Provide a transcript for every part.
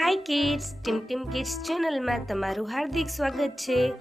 Hi kids team team kids ચેનલમાં તમારું હાર્દિક સ્વાગત છે.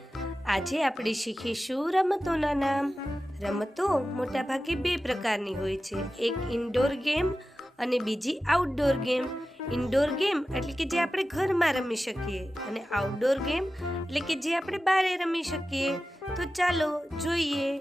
આજે આપણે શીખીશું રમતોના નામ. રમતો મોટાભાગે બે પ્રકારની હોય છે. એક ઇન્ડોર ગેમ અને બીજી આઉટડોર ગેમ ઇન્ડોર ગેમ એટલે કે જે આપણે ઘરમાં રમી શકીએ અને આઉટડોર ગેમ એટલે કે જે આપણે બહારે રમી શકીએ. તો ચાલો જોઈએ.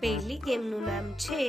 પહેલી ગેમનું નામ છે,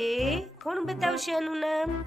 કોણ બતાવશે આનું નામ?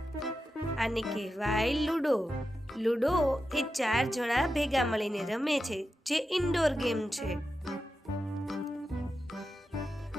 આને કહેવાય લૂડો. લૂડો એ ચાર જણા ભેગા મળીને રમે છે, જે ઇન્ડોર ગેમ છે.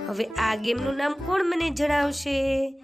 હવે આ ગેમનું નામ કોણ મને જણાવશે?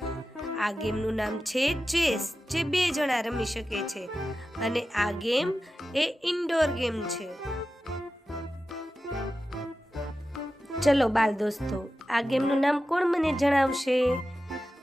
આ ગેમનું નામ છે ચેસ, જે બે જણા રમી શકે છે. અને આ ગેમ એ ઇન્ડોર ગેમ છે. ચલો બાળ દોસ્તો, આ ગેમનું નામ કોણ મને જણાવશે?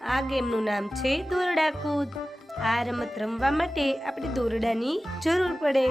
આ ગેમનું નામ છે દોરડા કૂદ આ રમત રમવા માટે આપણે દોરડાની જરૂર પડે.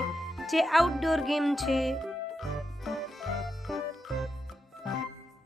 જે આઉટડોર ગેમ છે.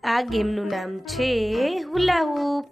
આ ગેમનું નામ છે હુલા હૂપ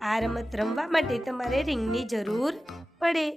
આ રમત રમવા માટે તમારે રિંગની જરૂર પડે.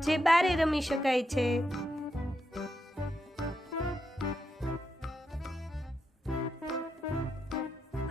જે બારે રમી શકાય છે.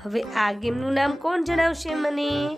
હવે આ ગેમનું નામ કોણ જણાવશે મને?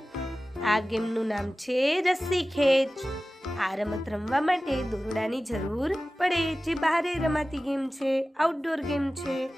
આ ગેમનું નામ છે રસ્સી ખેંચ. આ રમત રમવા માટે દોરડાની જરૂર પડે, જે બહારે રમાતી ગેમ છે આઉટડોર ગેમ છે.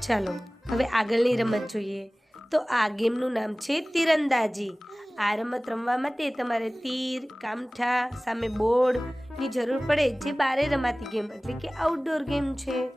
ચાલો, હવે આગળની રમત જોઈએ. તો આ ગેમનું નામ છે તીરંદાજી. આ રમત રમવા માટે તમારે તીર, કામઠા, સામે બોર્ડની જરૂર પડે, જે બારે રમાતી ગેમ, એટલે કે આઉટડોર ગેમ છે.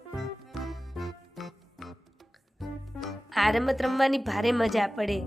આ રમત રમવાની ભારે મજા પડે.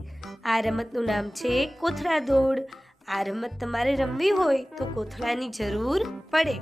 આ રમતનું નામ છે કોથળા દોડ. આ રમત તમારે રમવી હોય તો કોથળાની જરૂર પડે.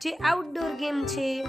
જે આઉટડોર ગેમ છે.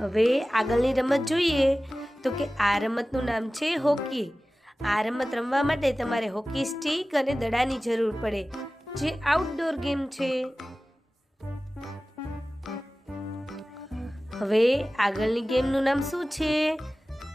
હવે આગળની રમત જોઈએ. તો કે આ રમતનું નામ છે હોકી. આ રમત રમવા માટે તમારે હોકી સ્ટીક અને દડાની જરૂર પડે. જે આઉટડોર ગેમ છે. હવે આગળની ગેમનું નામ શું છે?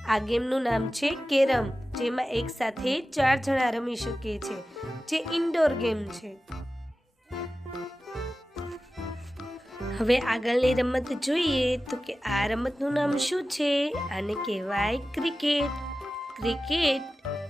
આ ગેમનું નામ છે કેરમ, જેમાં એક સાથે ચાર જણા રમી શકે છે જે ઇન્ડોર ગેમ છે. હવે આગળની રમત જોઈએ તો કે આ રમતનું નામ શું છે આને કહેવાય ક્રિકેટ. ક્રિકેટ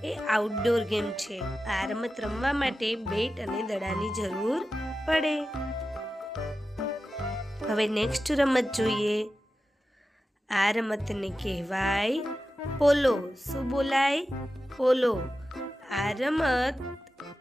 એ આઉટડોર ગેમ છે. આ રમત રમવા માટે બેટ અને દડાની જરૂર પડે. હવે નેક્સ્ટ રમત જોઈએ આ રમતને કહેવાય પોલો. શું બોલાય? પોલો. આ રમત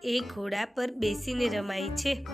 એ ઘોડા પર બેસીને રમાય છે.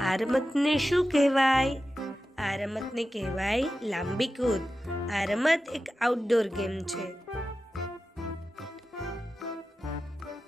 આ રમતને શું કહેવાય? આ રમતને કહેવાય લાંબી કૂદ. આ રમત એક આઉટડોર ગેમ છે.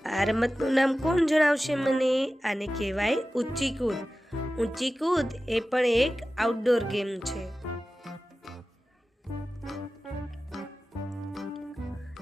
આ રમતનું નામ કોણ જણાવશે મને? આને કહેવાય ઊંચી કૂદ. ઊંચી કૂદ એ પણ એક આઉટડોર ગેમ છે.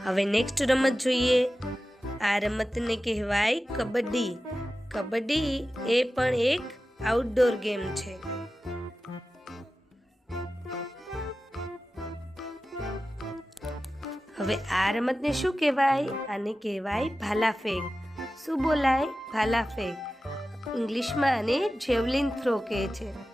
હવે નેક્સ્ટ રમત જોઈએ. આ રમતને કહેવાય કબડ્ડી. કબડ્ડી એ પણ એક આઉટડોર ગેમ છે. હવે આ રમતને શું કહેવાય? આને કહેવાય ભાલા ફેંક શું બોલાય? ભાલા ફેંક ઇંગ્લિશમાં આને જેવલિન થ્રો કહે છે.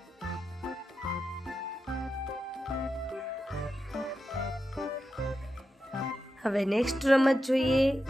હવે નેક્સ્ટ રમત જોઈએ.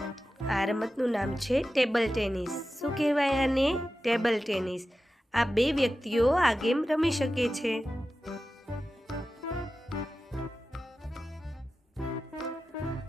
આ રમતનું નામ છે ટેબલ ટેનિસ. શું કહેવાય આને? Table tennis. આ બે વ્યક્તિઓ આ ગેમ રમી શકે છે.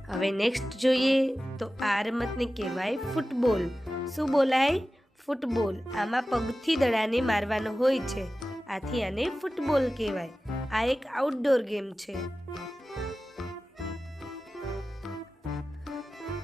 હવે નેક્સ્ટ જોઈએ તો આ રમતને કહેવાય ફૂટબોલ. શું બોલાય? ફૂટબોલ આમાં પગથી દડાને મારવાનો હોય છે. આથી આને ફૂટબોલ કહેવાય. આ એક આઉટડોર ગેમ છે.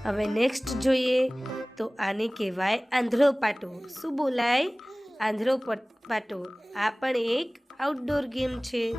હવે નેક્સ્ટ જોઈએ તો આને કહેવાય આંધળો પાટો. શું બોલાય? આંધળો પાટો. આ પણ એક આઉટડોર ગેમ છે.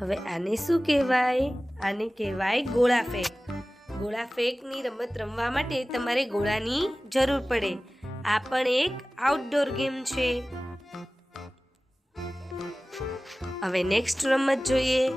હવે આને શું કહેવાય? આને કહેવાય ગોળા ફેંક ગોળા ફેંકની રમત રમવા માટે તમારે ગોળાની જરૂર પડે. આ પણ એક આઉટડોર ગેમ છે. હવે નેક્સ્ટ રમત જોઈએ.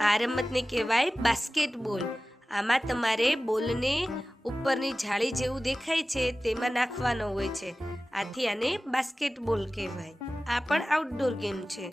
આ રમતને કહેવાય બાસ્કેટબોલ આમાં તમારે બોલને ઉપરની જાળી જેવું દેખાય છે, તેમાં નાખવાનો હોય છે. આથી આને બાસ્કેટબોલ કહેવાય. આ પણ આઉટડોર ગેમ છે.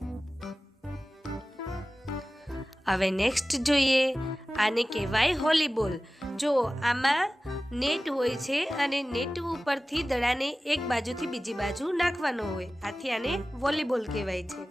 હવે નેક્સ્ટ જોઈએ. આને કહેવાય હોલીબોલ જો આમાં નેટ હોય છે અને નેટ ઉપરથી દડાને એક બાજુથી બીજી બાજુ નાખવાનો હોય. આથી આને વોલીબોલ કહેવાય છે.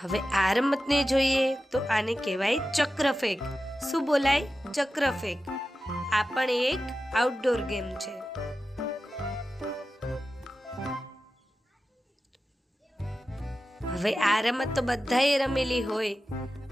હવે આ રમતને જોઈએ તો આને કહેવાય ચક્રફેક શું બોલાય? ચક્રફેક આ પણ એક આઉટડોર ગેમ છે. હવે આ રમત તો બધાએ રમેલી હોય.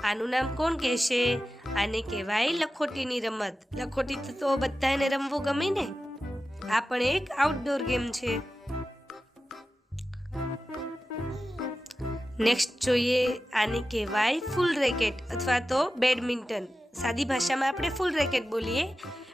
આનું નામ કોણ કહેશે? આને કહેવાય લખોટીની રમત. લખોટી તો બધાને રમવું ગમે ને? આ પણ એક આઉટડોર ગેમ છે. નેક્સ્ટ જોઈએ, આને કહેવાય ફૂલ રેકેટ અથવા તો બેડમિન્ટન સાદી ભાષામાં આપણે ફૂલ રેકેટ બોલીએ,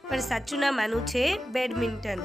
પણ સાચું નામ આનું છે બેડમિન્ટન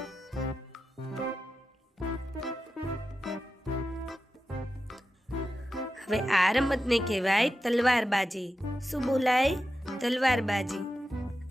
હવે આ રમતને કહેવાય, તલવારબાજી. શું બોલાય? તલવારબાજી.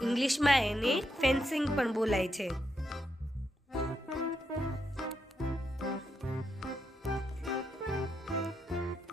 ઇંગ્લિશમાં એને ફેન્સિંગ પણ બોલાય છે.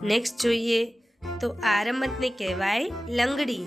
નેક્સ્ટ જોઈએ. તો આ રમતને કહેવાય, લંગડી.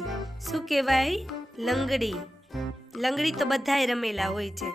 શું કહેવાય? લંગડી. લંગડી તો બધાએ રમેલા હોય છે.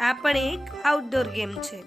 આ પણ એક આઉટડોર ગેમ છે.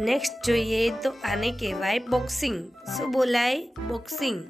નેક્સ્ટ જોઈએ તો આને કહેવાય બોક્સિંગ શું બોલાય? બોક્સિંગ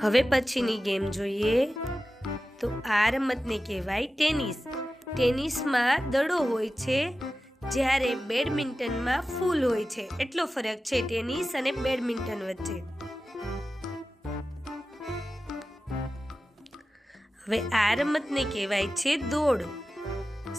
હવે પછીની ગેમ જોઈએ તો આ રમતને કહેવાય ટેનિસ. ટેનિસમાં દડો હોય છે જ્યારે બેડમિન્ટનમાં ફૂલ હોય છે. એટલો ફરક છે ટેનિસ અને બેડમિન્ટન વચ્ચે. હવે આ રમતને કહેવાય છે દોડ.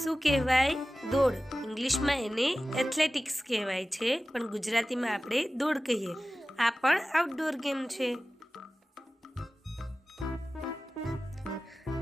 શું કહેવાય? દોડ. ઇંગ્લિશમાં એને એથ્લેટિક્સ કહેવાય છે, પણ ગુજરાતીમાં આપણે દોડ કહીએ. આ પણ આઉટડોર ગેમ છે.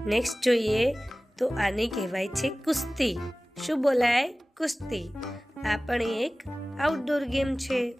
નેક્સ્ટ જોઈએ તો આને કહેવાય છે કુસ્તી. શું બોલાય? કુસ્તી. આ પણ એક આઉટડોર ગેમ છે.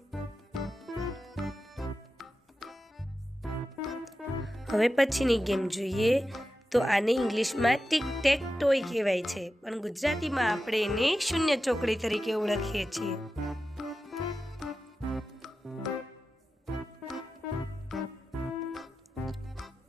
હવે પછીની ગેમ જોઈએ. તો આને ઇંગ્લિશમાં ટીક ટેક ટોય કહેવાય છે. પણ ગુજરાતીમાં આપણે એને શૂન્ય ચોકડી તરીકે ઓળખીએ છીએ.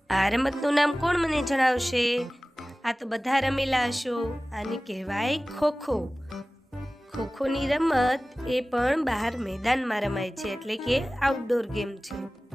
આ રમતનું નામ કોણ મને જણાવશે? આ તો બધા રમેલા હશો. આને કહેવાય ખોખો. ખોખોની રમત એ પણ બહાર મેદાનમાં રમાય છે, એટલે કે આઉટડોર ગેમ છે.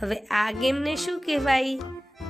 હવે આ ગેમને શું કહેવાય?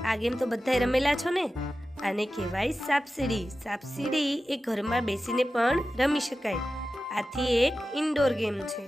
આ ગેમ તો બધાય રમેલા છો ને? આને કહેવાય સાપસીડી. સાપસીડી એ ઘરમાં બેસીને પણ રમી શકાય. આથી એક ઇન્ડોર ગેમ છે.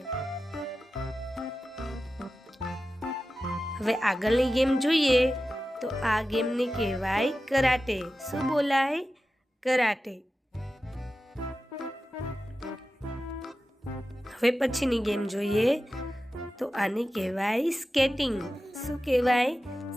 હવે આગળની ગેમ જોઈએ તો આ ગેમને કહેવાય કરાટે. શું બોલાય? કરાટે. હવે પછીની ગેમ જોઈએ તો આને કહેવાય સ્કેટિંગ. શું કહેવાય?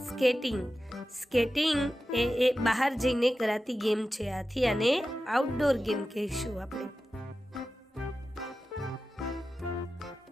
સ્કેટિંગ. સ્કેટિંગ એ એ બહાર જઈને કરાતી ગેમ છે. આથી આને આઉટડોર ગેમ કહીશું આપણે.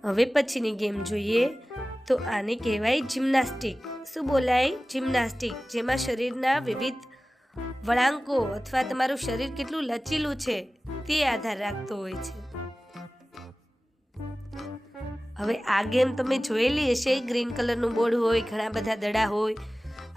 હવે પછીની ગેમ જોઈએ. તો આને કહેવાય જિમ્નાસ્ટિક શું બોલાય? જિમ્નાસ્ટિક જેમાં શરીરના વિવિધ વળાંકો અથવા તમારું શરીર કેટલું લચીલું છે તે આધાર રાખતો હોય છે. હવે આ ગેમ તમે જોયેલી હશે, ગ્રીન કલરનું બોર્ડ હોય, ઘણા બધા દડા હોય.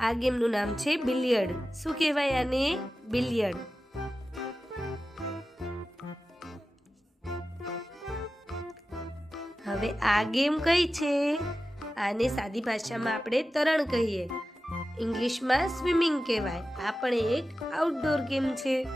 આ ગેમનું નામ છે બિલિયર્ડ. શું કહેવાય આને? બિલિયર્ડ. હવે આ ગેમ કઈ છે? આને સાદી ભાષામાં આપણે તરણ કહીએ. ઇંગ્લિશમાં સ્વિમિંગ કહેવાય. આ પણ એક આઉટડોર ગેમ છે.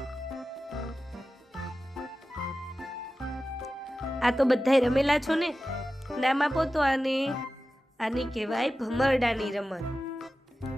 આ તો બધાય રમેલા છો ને? નામ આપો તો આને આને કહેવાય ભમરડાની રમત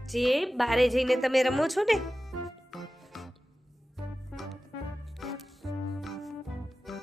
જે બારે જઈને તમે રમો છો ને?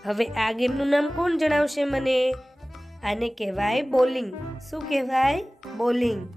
હવે આ ગેમનું નામ કોણ જણાવશે મને? આને કહેવાય બોલિંગ. શું કહેવાય? બોલિંગ.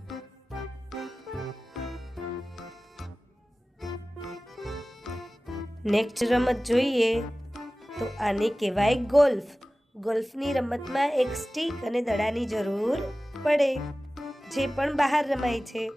નેક્સ્ટ રમત જોઈએ તો આને કહેવાય ગોલ્ફ. ગોલ્ફની રમતમાં એક સ્ટીક અને દડાની જરૂર પડે, જે પણ બહાર રમાય છે.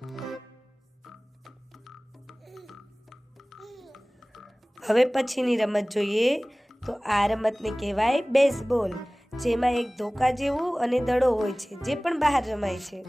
હવે પછીની રમત જોઈએ, તો આ રમતને કહેવાય બેઝબોલ જેમાં એક ધોકા જેવું અને દડો હોય છે, જે પણ બહાર રમાય છે.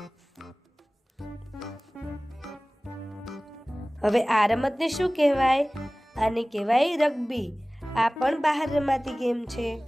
હવે આ રમતને શું કહેવાય? આને કહેવાય રગ્બી. આ પણ બહાર રમાતી ગેમ છે.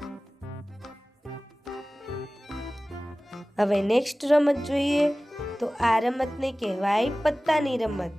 હવે નેક્સ્ટ રમત જોઈએ. તો આ રમતને કહેવાય પત્તાની રમત.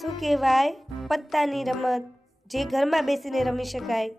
શું કહેવાય? પત્તાની રમત. જે ઘરમાં બેસીને રમી શકાય.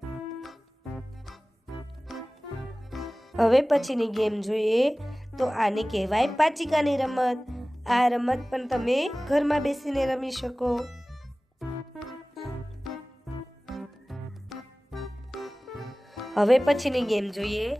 હવે પછીની ગેમ જોઈએ. તો આને કહેવાય પાચિકાની રમત. આ રમત પણ તમે ઘરમાં બેસીને રમી શકો. હવે પછીની ગેમ જોઈએ.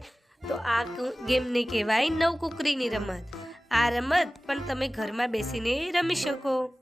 તો આ ગેમને કહેવાય નવ કુકરીની રમત. આ રમત પણ તમે ઘરમાં બેસીને રમી શકો.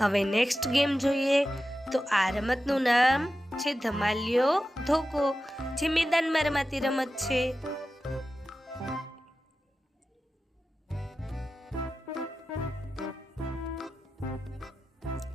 હવે નેક્સ્ટ ગેમ જોઈએ. તો આ રમતનું નામ છે ધમાલિયો ધોકો, જે મેદાનમાં રમાતી રમત છે.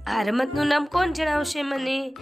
આ રમતનું નામ કોણ જણાવશે મને?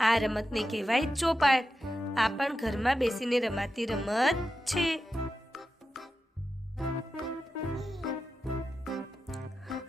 આ રમતને કહેવાય ચોપાટ. આ પણ ઘરમાં બેસીને રમાતી રમત છે.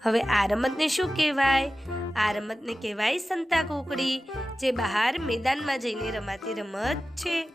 હવે આ રમતને શું કહેવાય? આ રમતને કહેવાય સંતા કુકડી, જે બહાર મેદાનમાં જઈને રમાતી રમત છે.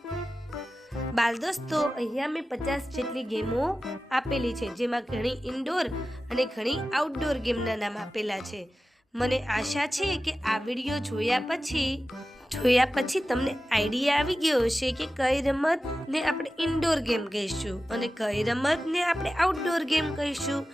બાલ દોસ્તો, અહીંયા મેં પચાસ જેટલી ગેમો આપેલી છે, જેમાં ઘણી ઇન્ડોર અને ઘણી આઉટડોર ગેમના નામ આપેલા છે. મને આશા છે કે આ વીડિયો જોયા પછી જોયા પછી તમને આઈડિયા આવી ગયો હશે કે કઈ રમતને આપણે ઇન્ડોર ગેમ કહીશું અને કઈ રમતને આપણે આઉટડોર ગેમ કહીશું.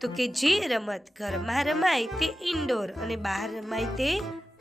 તો કે જે રમત ઘરમાં રમાય તે ઇન્ડોર અને બહાર રમાય તે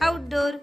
આઉટડોર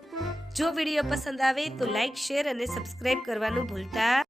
જો વીડિયો પસંદ આવે તો લાઈક શેર અને સબસ્ક્રાઈબ કરવાનું ભૂલતા